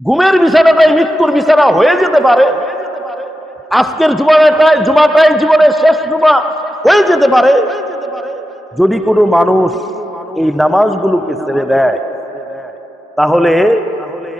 ঘুমের বিছানাটাই মৃত্যুর বিছানা হয়ে যেতে পারে। আজকের জুমাটাই জুমাটাই জীবনের শেষ জুমা হয়ে যেতে পারে। যদি কোনো মানুষ এই নামাজগুলোকে ছেড়ে দেয়, তাহলে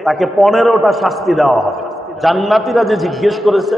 তাকে পনেরোটা শাস্তি দেওয়া হবে। জান্নাতিরা যে জিজ্ঞেস করেছে,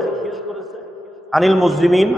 আনিল মুসলিমিন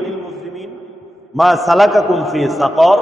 মা সালাকা কুমফি সাকর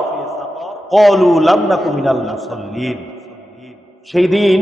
কলু লাম নাকু মিনাল মুসাল্লিন। সেই দিন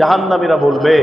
জাহান্নামীরা বলবে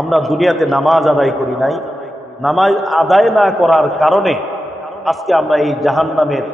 আমরা দুনিয়াতে নামাজ আদায় করি নাই। নামাজ আদায় না করার কারণে আজকে আমরা এই জাহান্নামের,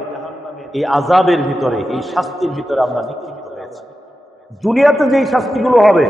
এই আজাবের ভিতরে, এই শাস্তির ভিতরে আমরা নিক্ষিপ্ত হয়েছি। দুনিয়াতে যেই শাস্তিগুলো হবে,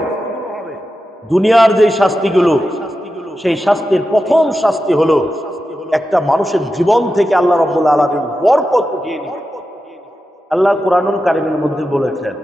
দুনিয়ার যেই শাস্তিগুলো, সেই শাস্তির প্রথম শাস্তি হলো একটা মানুষের জীবন থেকে আল্লাহ রব্বুল আলমীর বরকত উঠিয়ে নিবে আল্লাহ কোরআনুল কারিমের মধ্যে বলেছেন,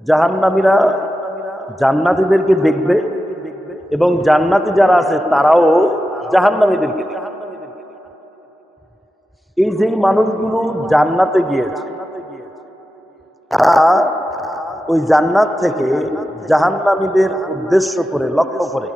জাহান্নামীরা জান্নাতীদেরকে দেখবে এবং জান্নাতি যারা আছে, তারাও জাহান্নামীদেরকে এই যেই মানুষগুলো জান্নাতে গিয়েছে, তারা ওই জান্নাত থেকে জাহান্নামীদের উদ্দেশ্য করে, লক্ষ্য করে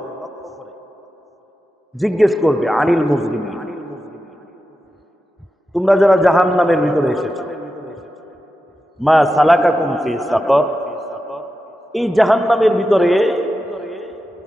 জিজ্ঞেস করবে, আনিল মুসলিম তোমরা যারা জাহান্নামের ভিতরে এসেছ, মা সালাকা কুমফি সাকর? এই জাহান্নামের ভিতরে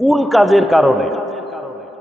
কোন কাজের কারণে?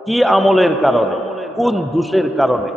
কি আমলের কারণে? কোন দোষের কারণে?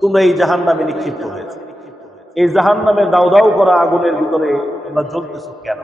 তোমরা এই জাহান্নামে নিক্ষিপ্ত হয়েছে। এই জাহান্নামে দাউ দাউ করা আগুনের ভিতরে তোমরা জ্বলতেছ কেন?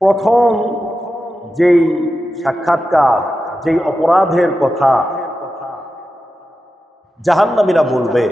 প্রথম যেই সাক্ষাৎকার, যেই অপরাধের কথা জাহান্নামীরা বলবে,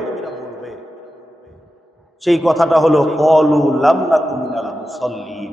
সেই কথাটা হলো, কলু লামনা কুমিনাল মুসল্লিন।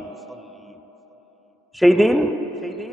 সেই দিন সেই দিন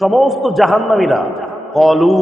সমস্ত জাহান্নামীরা কলু,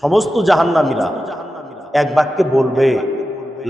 সমস্ত জাহান্নামীরা এক বাক্যে বলবে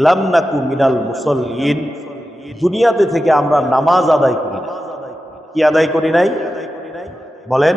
লামনাকু মিনাল মুসল্লিন। দুনিয়াতে থেকে আমরা নামাজ আদায় করি কি আদায় করি নাই? বলেন।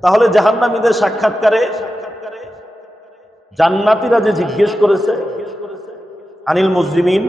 তাহলে জাহান্নামীদের সাক্ষাৎকারে জান্নাতিরা যে জিজ্ঞেস করেছে, আনিল মুসলিমিন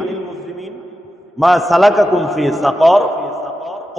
মা সালাকা কুমফি সাকর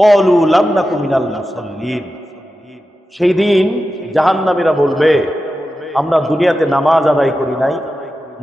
কলু মিনাল মুসাল্লিন। সেই দিন জাহান্নামীরা বলবে, আমরা দুনিয়াতে নামাজ আদায় করি নাই।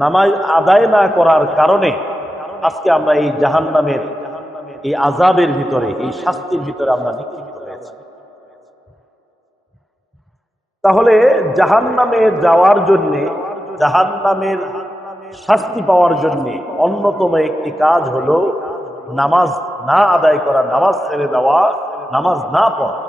নামাজ আদায় না করার কারণে আজকে আমরা এই জাহান্নামের, এই আজাবের ভিতরে, এই শাস্তির ভিতরে আমরা নিক্ষিপ্ত হয়েছি। তাহলে জাহান্নামে যাওয়ার জন্যে, জাহান্নামের শাস্তি পাওয়ার জন্য অন্যতম একটি কাজ হলো নামাজ না আদায় করা, নামাজ ছেড়ে দেওয়া, নামাজ না পড়া,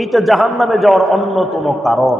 এইটা জাহান্নামে যাওয়ার অন্যতম কারণ।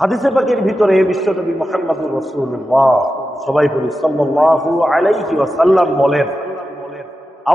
হাদিসে পাকের ভিতরে বিশ্বনবী মোহাম্মদুর রসুল্লাহ সবাই বলি, সাল্লাল্লাহু আলাইহি ওয়াসাল্লাম বলেন,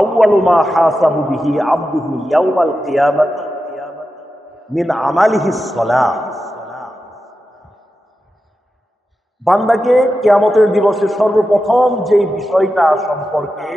আউয়ালু মা হাসাবু বিহি আবদুহু ইয়াউমাল কিয়ামাতি মিন আমালিহিস সালাহ বান্দাকে কেয়ামতের দিবসে সর্বপ্রথম যেই বিষয়টা সম্পর্কে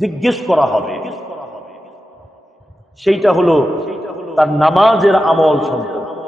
জিজ্ঞেস করা হবে, সেইটা হলো তার নামাজের আমল সম্পর্কে।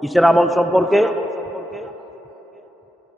কিসের আমল সম্পর্কে?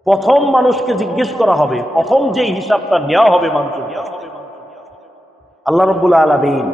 প্রথম মানুষকে জিজ্ঞেস করা হবে, প্রথম যেই হিসাবটা নেওয়া হবে মানুষের। আল্লাহ রব্বুল আলমিন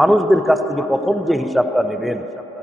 মানুষদের কাছ থেকে প্রথম যে হিসাবটা নেবেন,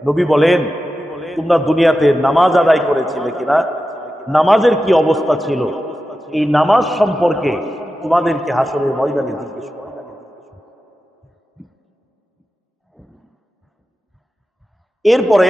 নবী বলেন, তোমরা দুনিয়াতে নামাজ আদায় করেছিলে কিনা? নামাজের কি অবস্থা ছিল? এই নামাজ সম্পর্কে তোমাদেরকে হাসরের ময়দানে জিজ্ঞেস করা এরপরে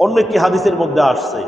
অন্য একটি হাদিসের মধ্যে আসছে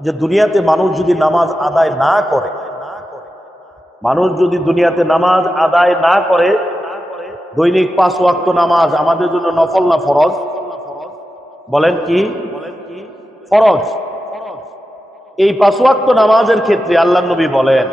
যে দুনিয়াতে মানুষ যদি নামাজ আদায় না করে, মানুষ যদি দুনিয়াতে নামাজ আদায় না করে, দৈনিক পাঁচ ওয়াক্ত নামাজ আমাদের জন্য নফল না ফরজ? বলেন কি বলেন কি? ফরজ। এই পাঁচ ওয়াক্ত নামাজের ক্ষেত্রে আল্লাহ নবী বলেন,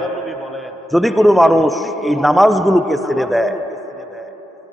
যদি কোনো মানুষ এই নামাজগুলোকে ছেড়ে দেয়,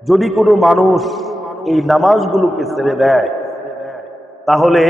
যদি কোনো মানুষ এই নামাজগুলোকে ছেড়ে দেয়, তাহলে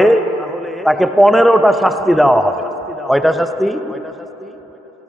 তাকে পনেরোটা শাস্তি দেওয়া হবে। কয়টা শাস্তি?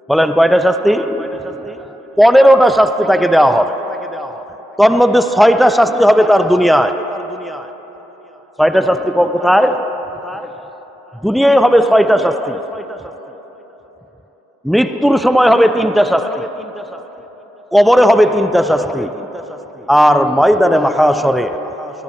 বলেন, কয়টা শাস্তি? পনেরোটা শাস্তি তাকে দেওয়া হবে। তন্মধ্যে ছয়টা শাস্তি হবে তার দুনিয়ায়। ছয়টা শাস্তি কোথায়? দুনিয়ায় হবে ছয়টা শাস্তি। মৃত্যুর সময় হবে তিনটা শাস্তি। কবরে হবে তিনটা শাস্তি। আর ময়দানে মাহাসরে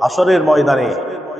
আসরের ময়দানে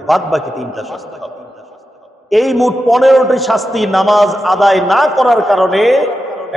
বাদ বাকি তিনটা শাস্তি এই মোট পনেরোটি শাস্তি নামাজ আদায় না করার কারণে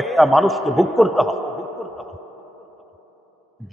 একটা মানুষকে ভোগ করতে হবে।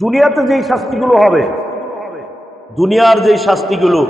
দুনিয়াতে যেই শাস্তিগুলো হবে, দুনিয়ার যেই শাস্তিগুলো,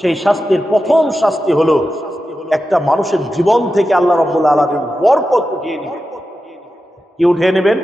সেই শাস্তির প্রথম শাস্তি হলো একটা মানুষের জীবন থেকে আল্লাহ রব্বুল আলমীর বরকত উঠিয়ে নেবেন। কি উঠিয়ে নেবেন?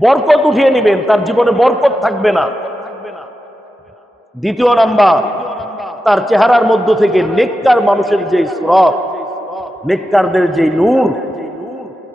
বরকত উঠিয়ে নেবেন। তার জীবনে বরকত থাকবে না। দ্বিতীয় নাম্বার, তার চেহারার মধ্য থেকে নেককার মানুষের যে সুরত, নেককারদের যে নূর,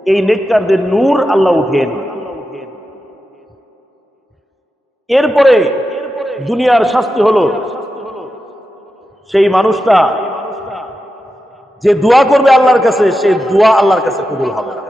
এই নেককারদের নূর আল্লাহ উঠিয়ে নেবেন। এরপরে দুনিয়ার শাস্তি হলো, সেই মানুষটা যে দোয়া করবে আল্লাহর কাছে সে দোয়া আল্লাহর কাছে কবুল হবে। না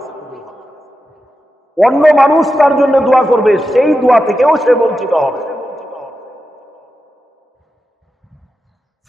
অন্য মানুষ তার জন্য দোয়া করবে সেই দোয়া থেকেও সে বঞ্চিত হবে।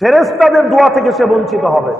ফেরেস্তাদের দোয়া থেকে সে বঞ্চিত হবে।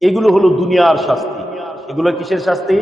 এগুলো হলো দুনিয়ার শাস্তি। এগুলো কিসের শাস্তি?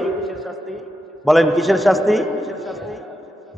বলেন কিসের শাস্তি?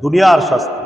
দুনিয়ার শাস্তি।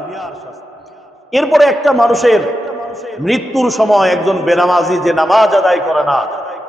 এরপরে একটা মানুষের মৃত্যুর সময় একজন বেনামাজি যে নামাজ আদায় করে না,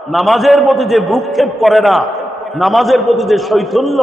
নামাজের প্রতি যে ভ্রুক্ষেপ করে না, নামাজের প্রতি যে শৈথল্য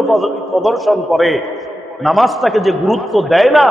প্রদর্শন করে, নামাজটাকে যে গুরুত্ব দেয় না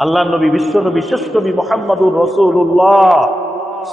আল্লাহ নবী, বিশ্ব নবী, শেষ নবী মোহাম্মদুর রসুল্লাহ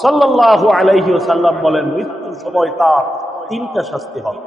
সাল্লাহ আলাইহি সাল্লাম বলেন, মৃত্যুর সময় তার তিনটা শাস্তি হবে।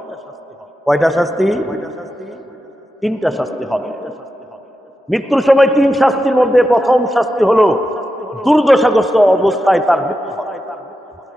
কয়টা শাস্তি? তিনটা শাস্তি হবে। মৃত্যুর সময় তিন শাস্তির মধ্যে প্রথম শাস্তি হলো দুর্দশাগ্রস্ত অবস্থায় তার মৃত্যু হবে।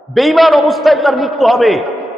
বেইমান অবস্থায় তার মৃত্যু হবে।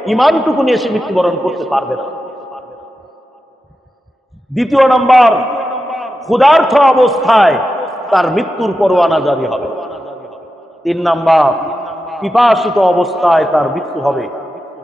ইমানটুকু নিয়ে সে মৃত্যুবরণ করতে পারবে না। দ্বিতীয় নাম্বার ক্ষুধার্থ অবস্থায় তার মৃত্যুর পরোয়ানা জারি হবে। তিন নাম্বার, পিপাসিত অবস্থায় তার মৃত্যু হবে।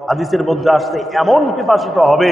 হাদিসের মধ্যে আসতে এমন পিপাসিত হবে,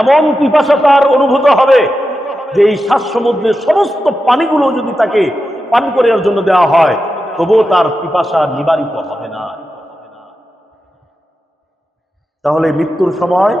এমন পিপাসা তার অনুভূত হবে যে এই শ্বাস সমুদ্রের সমস্ত পানিগুলো যদি তাকে পান করার জন্য দেওয়া হয়, তবুও তার পিপাসা নিবারিত হবে না। তাহলে মৃত্যুর সময়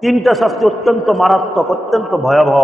তিনটা শাস্তি অত্যন্ত মারাত্মক, অত্যন্ত ভয়াবহ।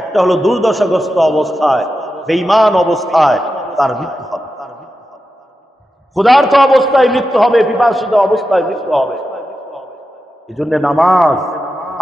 একটা হলো দুর্দশাগ্রস্ত অবস্থায় বেইমান অবস্থায় তার মৃত্যু হবে। ক্ষুধার্থ অবস্থায় মৃত্যু হবে বিপাসিত অবস্থায় মৃত্যু হবে। এই জন্য নামাজ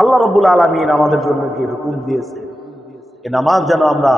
আল্লাহ রবুল আলমিন আমাদের জন্য কি হুকুম দিয়েছে এই নামাজ যেন আমরা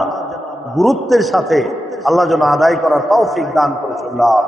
গুরুত্বের সাথে আল্লাহ যেন আদায় করার তৌফিক দান করে চললাম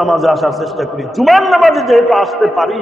নামাজে আসার চেষ্টা করি। জুমার নামাজে যেহেতু আসতে পারি,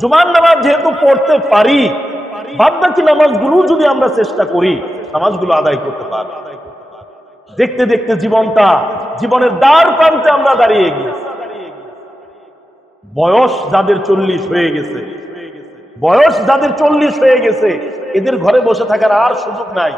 জুমার নামাজ যেহেতু পড়তে পারি বাদ বাকি নামাজগুলো যদি আমরা চেষ্টা করি, নামাজগুলো আদায় করতে পারি দেখতে দেখতে জীবনটা, জীবনের দ্বার প্রান্তে আমরা দাঁড়িয়ে গিয়েছি। বয়স যাদের চল্লিশ হয়ে গেছে, বয়স যাদের চল্লিশ হয়ে গেছে, এদের ঘরে বসে থাকার আর সুযোগ নাই।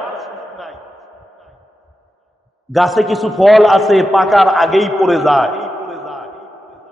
গাছে কিছু ফল আছে পাকার আগেই পড়ে যায়।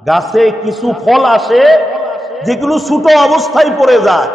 গাছে কিছু ফল আসে, যেগুলো ছোট অবস্থায় পড়ে যায়।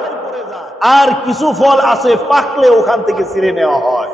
আর কিছু ফল আছে পাকলে ওখান থেকে ছিঁড়ে নেওয়া হয়।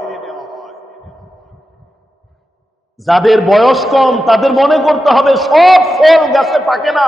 যাদের বয়স কম, তাদের মনে করতে হবে, সব ফল গাছে পাকে না।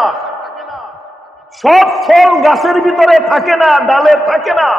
সব ফল গাছের ভিতরে থাকে না, ডালে থাকে না।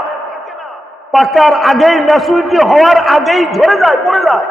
পাকার আগেই ম্যাচুরিটি হওয়ার আগেই ঝরে যায়, পড়ে যায়।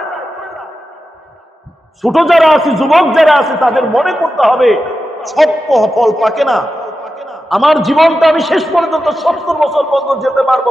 ছোট যারা আছে, যুবক যারা আছে, তাদের মনে করতে হবে, সব ফল পাকে না। আমার জীবনটা আমি শেষ পর্যন্ত সত্তর বছর পর্যন্ত যেতে পারব,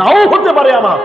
নাও হতে পারে আমার।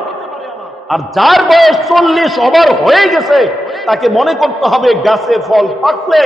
আর যার বয়স চল্লিশ ওভার হয়ে গেছে, তাকে মনে করতে হবে গাছে ফল পাকলে,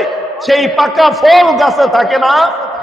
সেই পাকা ফল গাছে থাকে না,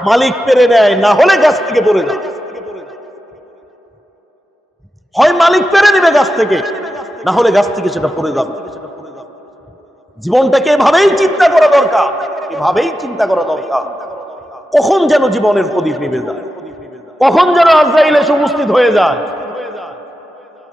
মালিক পেরে নেয়, না হলে গাছ থেকে পড়ে যায়। হয় মালিক পেরে নেবে গাছ থেকে, না হলে গাছ থেকে সেটা পড়ে যাবে। জীবনটাকে এভাবেই চিন্তা করা দরকার, এভাবেই চিন্তা করা দরকার। কখন যেন জীবনের প্রদীপ নিবে যায়? কখন যেন আজরাইল এসে উপস্থিত হয়ে যায়?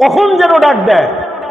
কখন যেন ডাক দেয়?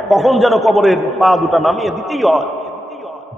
কখন যেন কবরের পা দুটা নামিয়ে দিতেই হয়।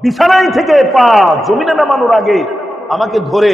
বিছানায় থেকে পা জমিনে নামানোর আগে আমাকে ধরে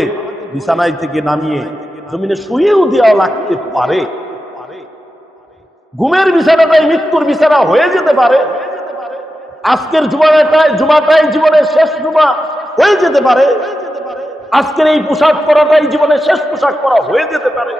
বিছানায় থেকে নামিয়ে জমিনে শুয়েও দেওয়া লাগতে পারে। ঘুমের বিছানাটাই মৃত্যুর বিছানা হয়ে যেতে পারে। আজকের জুমাটাই জুমাটাই জীবনের শেষ জুমা হয়ে যেতে পারে। আজকের এই পোশাক পরাটাই জীবনের শেষ পোশাক পরা হয়ে যেতে পারে।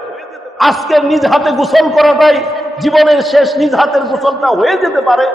আজকের নিজ হাতে গোসল করাটাই জীবনের শেষ নিজ হাতের গোসলটা হয়ে যেতে পারে।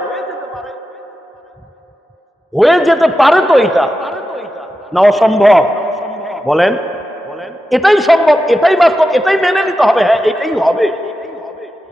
হয়ে যেতে পারে তো এটা না অসম্ভব। বলেন। এটাই সম্ভব, এটাই বাস্তব, এটাই মেনে নিতে হবে। হ্যাঁ এটাই হবে।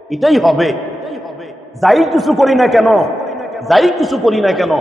এটাই হবে। যাই কিছু করি না কেন যাই কিছু করি না কেন,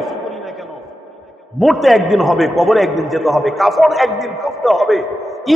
মরতে একদিন হবে, কবরে একদিন যেতে হবে কাপড় একদিন করতে হবে,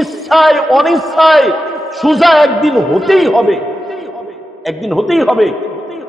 ইচ্ছায় অনিচ্ছায় সুজা একদিন হতেই হবে, একদিন হতেই হবে,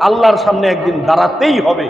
আল্লাহর সামনে একদিন দাঁড়াতেই হবে,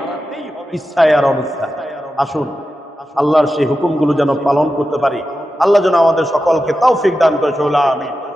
ইচ্ছায় আর অনিচ্ছায়। আসুন, আল্লাহর সেই হুকুমগুলো যেন পালন করতে পারি। আল্লাহ যেন আমাদের সকলকে তৌফিক দান করে আমি